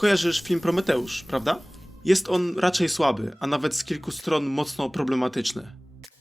Kojarzysz film Prometeusz, prawda? Jest on raczej słaby, a nawet z kilku stron mocno problematyczny.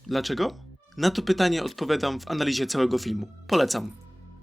Dlaczego? Na to pytanie odpowiadam w analizie całego filmu. Polecam.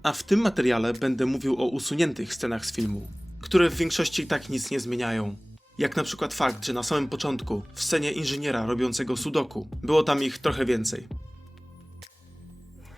A w tym materiale będę mówił o usuniętych scenach z filmu, które w większości tak nic nie zmieniają. Jak na przykład fakt, że na samym początku, w scenie inżyniera robiącego sudoku, było tam ich trochę więcej.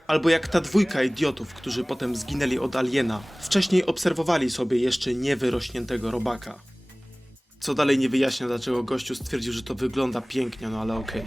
Albo jak ta dwójka idiotów, którzy potem zginęli od aliena, wcześniej obserwowali sobie jeszcze niewyrośniętego robaka. Co dalej nie wyjaśnia, dlaczego gościu stwierdził, że to wygląda pięknie, no ale okej.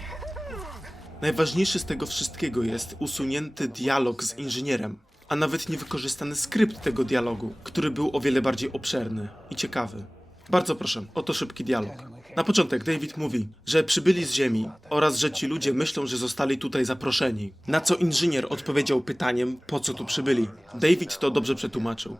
Najważniejszy z tego wszystkiego jest usunięty dialog z inżynierem, a nawet niewykorzystany skrypt tego dialogu, który był o wiele bardziej obszerny i ciekawy. Bardzo proszę, oto szybki dialog. Na początek David mówi, że przybyli z Ziemi oraz że ci ludzie myślą, że zostali tutaj zaproszeni. Na co inżynier odpowiedział pytaniem, po co tu przybyli. David to dobrze przetłumaczył.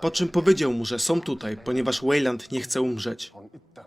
Po czym powiedział mu, że są tutaj, ponieważ Wayland nie chce umrzeć.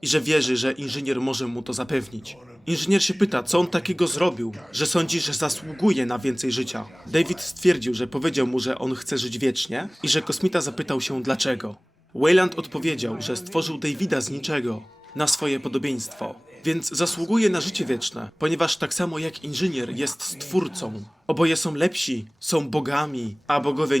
I że wierzy, że inżynier może mu to zapewnić. Inżynier się pyta, co on takiego zrobił, że sądzi, że zasługuje na więcej życia. David stwierdził, że powiedział mu, że on chce żyć wiecznie i że kosmita zapytał się dlaczego. Wayland odpowiedział, że stworzył Davida z niczego, na swoje podobieństwo, więc zasługuje na życie wieczne, ponieważ tak samo jak inżynier jest stwórcą. Oboje są lepsi, są bogami, a bogowie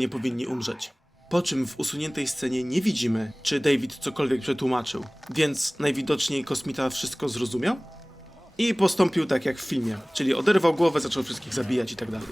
nie powinni umrzeć. Po czym w usuniętej scenie nie widzimy, czy David cokolwiek przetłumaczył, więc najwidoczniej kosmita wszystko zrozumiał i postąpił tak jak w filmie, czyli oderwał głowę, zaczął wszystkich zabijać i tak dalej.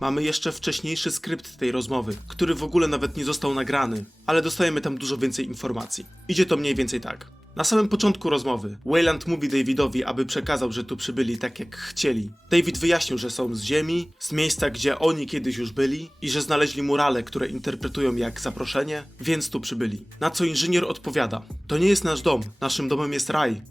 Mamy jeszcze wcześniejszy skrypt tej rozmowy, który w ogóle nawet nie został nagrany, ale dostajemy tam dużo więcej informacji. Idzie to mniej więcej tak. Na samym początku rozmowy Wayland mówi Davidowi, aby przekazał, że tu przybyli tak jak chcieli. David wyjaśnił, że są z Ziemi, z miejsca, gdzie oni kiedyś już byli i że znaleźli murale, które interpretują jak zaproszenie, więc tu przybyli. Na co inżynier odpowiada: To nie jest nasz dom, naszym domem jest raj.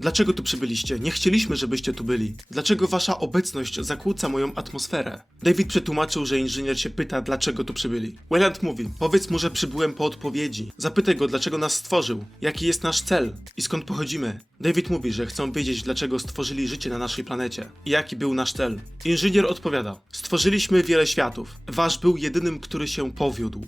Dlaczego tu przybyliście? Nie chcieliśmy, żebyście tu byli. Dlaczego wasza obecność zakłóca moją atmosferę? David przetłumaczył, że inżynier się pyta, dlaczego tu przybyli. Wayland mówi: Powiedz mu, że przybyłem po odpowiedzi. Zapytaj go, dlaczego nas stworzył, jaki jest nasz cel i skąd pochodzimy. David mówi, że chcą wiedzieć, dlaczego stworzyli życie na naszej planecie i jaki był nasz cel. Inżynier odpowiada: Stworzyliśmy wiele światów. Wasz był jedynym, który się powiódł.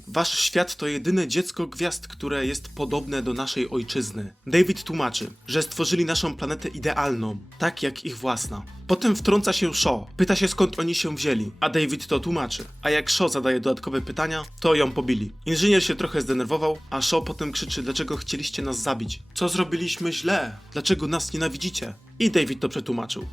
Wasz świat to jedyne dziecko gwiazd, które jest podobne do naszej ojczyzny. David tłumaczy, że stworzyli naszą planetę idealną, tak jak ich własna. Potem wtrąca się Shaw, pyta się skąd oni się wzięli, a David to tłumaczy. A jak Shaw zadaje dodatkowe pytania, to ją pobili. Inżynier się trochę zdenerwował, a Shaw potem krzyczy, dlaczego chcieliście nas zabić? Co zrobiliśmy źle? Dlaczego nas nienawidzicie? I David to przetłumaczył.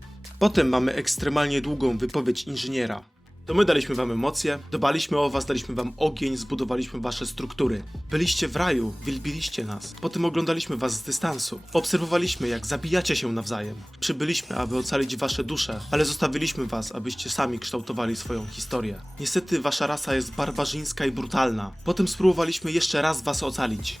Potem mamy ekstremalnie długą wypowiedź inżyniera. To my daliśmy wam emocje, dbaliśmy o was, daliśmy wam ogień, zbudowaliśmy wasze struktury. Byliście w raju, wielbiliście nas. Potem oglądaliśmy was z dystansu. Obserwowaliśmy, jak zabijacie się nawzajem. Przybyliśmy, aby ocalić wasze dusze, ale zostawiliśmy was, abyście sami kształtowali swoją historię. Niestety wasza rasa jest barbarzyńska i brutalna. Potem spróbowaliśmy jeszcze raz was ocalić.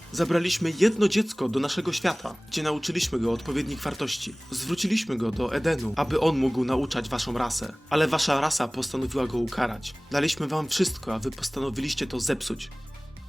Zabraliśmy jedno dziecko do naszego świata, gdzie nauczyliśmy go odpowiednich wartości. Zwróciliśmy go do Edenu, aby on mógł nauczać waszą rasę. Ale wasza rasa postanowiła go ukarać. Daliśmy wam wszystko, a wy postanowiliście to zepsuć.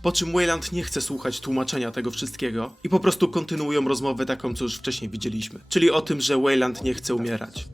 Po czym Wayland nie chce słuchać tłumaczenia tego wszystkiego i po prostu kontynuują rozmowę taką, co już wcześniej widzieliśmy. Czyli o tym, że Wayland nie chce umierać.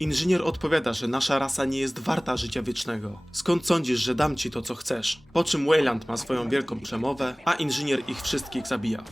Inżynier odpowiada, że nasza rasa nie jest warta życia wiecznego. Skąd sądzisz, że dam ci to, co chcesz? Po czym Wayland ma swoją wielką przemowę, a inżynier ich wszystkich zabija.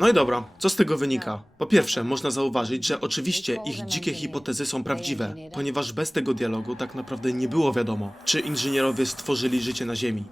No i dobra, co z tego wynika? Po pierwsze, można zauważyć, że oczywiście ich dzikie hipotezy są prawdziwe, ponieważ bez tego dialogu tak naprawdę nie było wiadomo, czy inżynierowie stworzyli życie na Ziemi.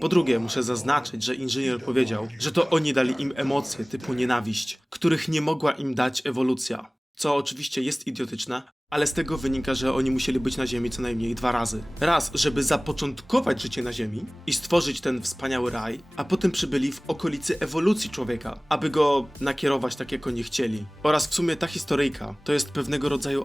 Po drugie, muszę zaznaczyć, że inżynier powiedział, że to oni dali im emocje typu nienawiść, których nie mogła im dać ewolucja. Co oczywiście jest idiotyczne, ale z tego wynika, że oni musieli być na Ziemi co najmniej dwa razy. Raz, żeby zapoczątkować życie na Ziemi i stworzyć ten wspaniały raj, a potem przybyli w okolicy ewolucji człowieka, aby go nakierować tak, jak oni chcieli. Oraz w sumie ta historyjka to jest pewnego rodzaju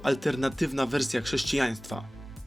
alternatywna wersja chrześcijaństwa.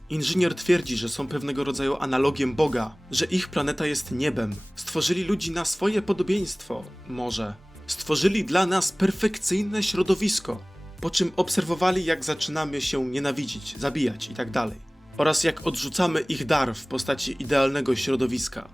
Inżynier twierdzi, że są pewnego rodzaju analogiem Boga, że ich planeta jest niebem. Stworzyli ludzi na swoje podobieństwo, może. Stworzyli dla nas perfekcyjne środowisko, po czym obserwowali, jak zaczynamy się nienawidzić, zabijać itd. Oraz jak odrzucamy ich dar w postaci idealnego środowiska.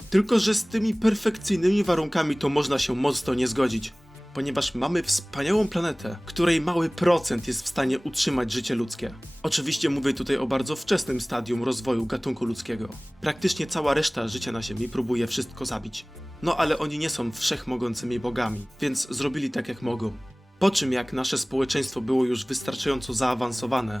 Tylko, że z tymi perfekcyjnymi warunkami to można się mocno nie zgodzić, ponieważ mamy wspaniałą planetę, której mały procent jest w stanie utrzymać życie ludzkie. Oczywiście mówię tutaj o bardzo wczesnym stadium rozwoju gatunku ludzkiego. Praktycznie cała reszta życia na Ziemi próbuje wszystko zabić. No ale oni nie są wszechmogącymi bogami, więc zrobili tak jak mogą. Po czym jak nasze społeczeństwo było już wystarczająco zaawansowane,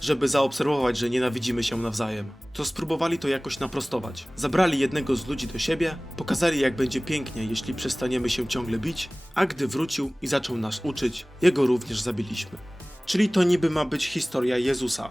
żeby zaobserwować, że nienawidzimy się nawzajem, to spróbowali to jakoś naprostować. Zabrali jednego z ludzi do siebie, pokazali jak będzie pięknie, jeśli przestaniemy się ciągle bić, a gdy wrócił i zaczął nas uczyć, jego również zabiliśmy. Czyli to niby ma być historia Jezusa.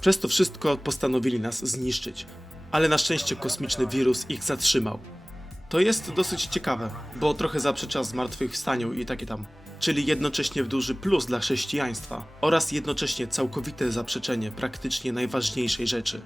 Przez to wszystko postanowili nas zniszczyć, ale na szczęście kosmiczny wirus ich zatrzymał. To jest dosyć ciekawe, bo trochę zaprzecza zmartwychwstaniu i takie tam. Czyli jednocześnie w duży plus dla chrześcijaństwa oraz jednocześnie całkowite zaprzeczenie praktycznie najważniejszej rzeczy.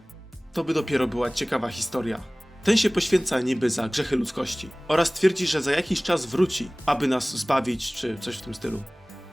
To by dopiero była ciekawa historia. Ten się poświęca niby za grzechy ludzkości oraz twierdzi, że za jakiś czas wróci, aby nas zbawić czy coś w tym stylu.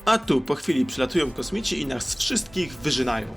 A tu po chwili przylatują kosmici i nas wszystkich wyżynają.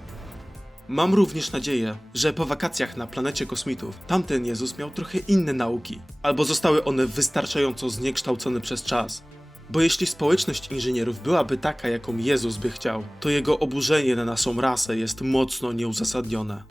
Mam również nadzieję, że po wakacjach na planecie kosmitów tamten Jezus miał trochę inne nauki, albo zostały one wystarczająco zniekształcone przez czas. Bo jeśli społeczność inżynierów byłaby taka, jaką Jezus by chciał, to jego oburzenie na naszą rasę jest mocno nieuzasadnione.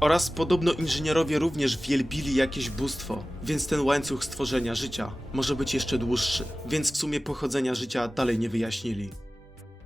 Oraz podobno inżynierowie również wielbili jakieś bóstwo, więc ten łańcuch stworzenia życia może być jeszcze dłuższy, więc w sumie pochodzenia życia dalej nie wyjaśnili.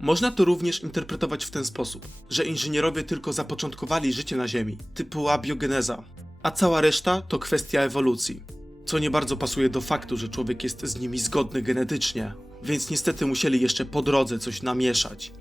Można to również interpretować w ten sposób, że inżynierowie tylko zapoczątkowali życie na Ziemi, typu abiogeneza, a cała reszta to kwestia ewolucji. Co nie bardzo pasuje do faktu, że człowiek jest z nimi zgodny genetycznie, więc niestety musieli jeszcze po drodze coś namieszać.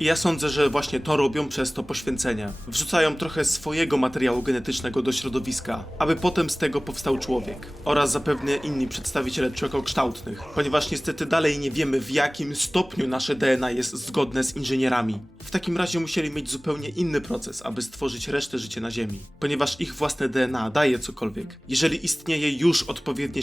Ja sądzę, że właśnie to robią przez to poświęcenie. Wrzucają trochę swojego materiału genetycznego do środowiska, aby potem z tego powstał człowiek. Oraz zapewne inni przedstawiciele człowiekokształtnych, ponieważ niestety dalej nie wiemy w jakim stopniu nasze DNA jest zgodne z inżynierami. W takim razie musieli mieć zupełnie inny proces, aby stworzyć resztę życia na Ziemi, ponieważ ich własne DNA daje cokolwiek. Jeżeli istnieje już odpowiednie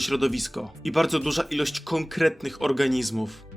środowisko i bardzo duża ilość konkretnych organizmów,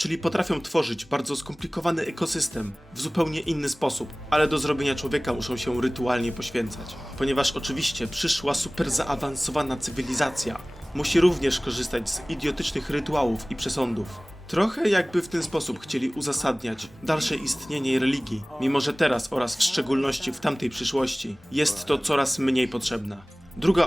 czyli potrafią tworzyć bardzo skomplikowany ekosystem w zupełnie inny sposób, ale do zrobienia człowieka muszą się rytualnie poświęcać. Ponieważ oczywiście przyszła super zaawansowana cywilizacja musi również korzystać z idiotycznych rytuałów i przesądów. Trochę jakby w ten sposób chcieli uzasadniać dalsze istnienie religii, mimo że teraz oraz w szczególności w tamtej przyszłości jest to coraz mniej potrzebne. Druga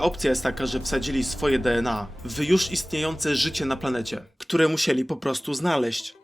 opcja jest taka, że wsadzili swoje DNA w już istniejące życie na planecie, które musieli po prostu znaleźć.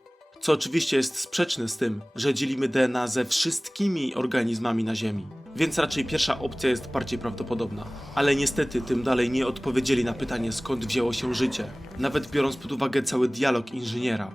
Co oczywiście jest sprzeczne z tym, że dzielimy DNA ze wszystkimi organizmami na Ziemi. Więc raczej pierwsza opcja jest bardziej prawdopodobna. Ale niestety tym dalej nie odpowiedzieli na pytanie skąd wzięło się życie, nawet biorąc pod uwagę cały dialog inżyniera.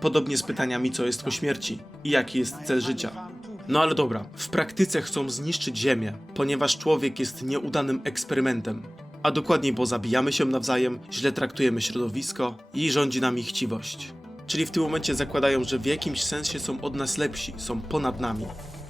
Podobnie z pytaniami co jest po śmierci i jaki jest cel życia. No ale dobra, w praktyce chcą zniszczyć Ziemię, ponieważ człowiek jest nieudanym eksperymentem. A dokładniej, bo zabijamy się nawzajem, źle traktujemy środowisko i rządzi nami chciwość. Czyli w tym momencie zakładają, że w jakimś sensie są od nas lepsi, są ponad nami.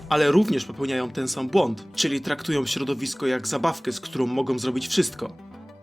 Ale również popełniają ten sam błąd, czyli traktują środowisko jak zabawkę, z którą mogą zrobić wszystko.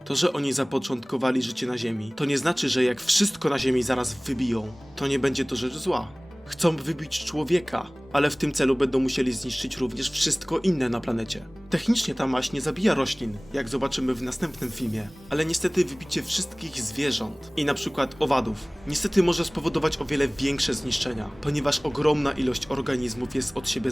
To, że oni zapoczątkowali życie na Ziemi, to nie znaczy, że jak wszystko na Ziemi zaraz wybiją, to nie będzie to rzecz zła. Chcą wybić człowieka, ale w tym celu będą musieli zniszczyć również wszystko inne na planecie. Technicznie ta maść nie zabija roślin, jak zobaczymy w następnym filmie, ale niestety wybicie wszystkich zwierząt i na przykład owadów niestety może spowodować o wiele większe zniszczenia, ponieważ ogromna ilość organizmów jest od siebie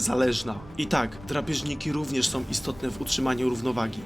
zależna. I tak, drapieżniki również są istotne w utrzymaniu równowagi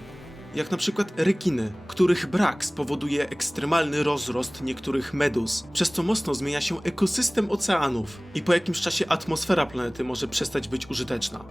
jak na przykład rekiny, których brak spowoduje ekstremalny rozrost niektórych medus, przez co mocno zmienia się ekosystem oceanów i po jakimś czasie atmosfera planety może przestać być użyteczna.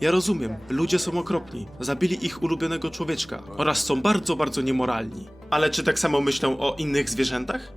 Ja rozumiem, ludzie są okropni, zabili ich ulubionego człowieczka oraz są bardzo, bardzo niemoralni. Ale czy tak samo myślą o innych zwierzętach?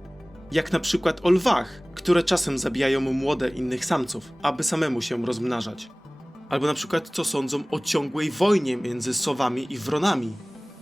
Jak na przykład o lwach, które czasem zabijają młode innych samców, aby samemu się rozmnażać. Albo na przykład co sądzą o ciągłej wojnie między sowami i wronami.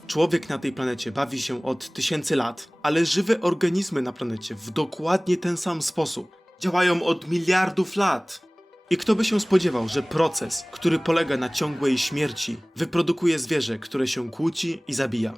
Człowiek na tej planecie bawi się od tysięcy lat, ale żywe organizmy na planecie w dokładnie ten sam sposób działają od miliardów lat. I kto by się spodziewał, że proces, który polega na ciągłej śmierci, wyprodukuje zwierzę, które się kłóci i zabija.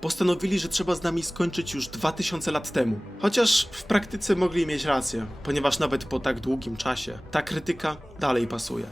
Postanowili, że trzeba z nami skończyć już 2000 lat temu. Chociaż w praktyce mogli mieć rację, ponieważ nawet po tak długim czasie ta krytyka dalej pasuje.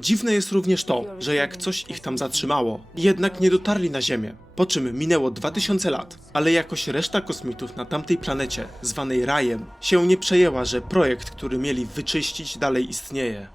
Dziwne jest również to, że jak coś ich tam zatrzymało, jednak nie dotarli na Ziemię. Po czym minęło 2000 lat, ale jakoś reszta kosmitów na tamtej planecie, zwanej Rajem, się nie przejęła, że projekt, który mieli wyczyścić, dalej istnieje.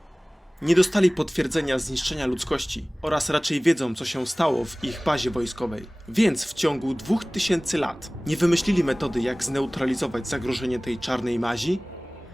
nie dostali potwierdzenia zniszczenia ludzkości oraz raczej wiedzą, co się stało w ich bazie wojskowej. Więc w ciągu 2000 lat nie wymyślili metody, jak zneutralizować zagrożenie tej czarnej mazi,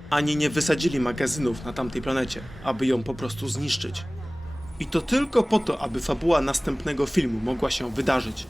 ani nie wysadzili magazynów na tamtej planecie, aby ją po prostu zniszczyć. I to tylko po to, aby fabuła następnego filmu mogła się wydarzyć.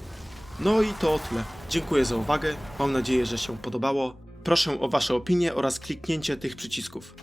No i to o tyle. Dziękuję za uwagę, mam nadzieję, że się podobało. Proszę o Wasze opinie oraz kliknięcie tych przycisków.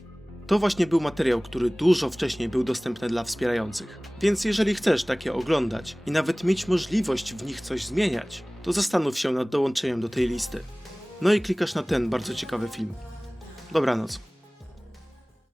To właśnie był materiał, który dużo wcześniej był dostępny dla wspierających. Więc jeżeli chcesz takie oglądać i nawet mieć możliwość w nich coś zmieniać, to zastanów się nad dołączeniem do tej listy. No i klikasz na ten bardzo ciekawy film. Dobranoc.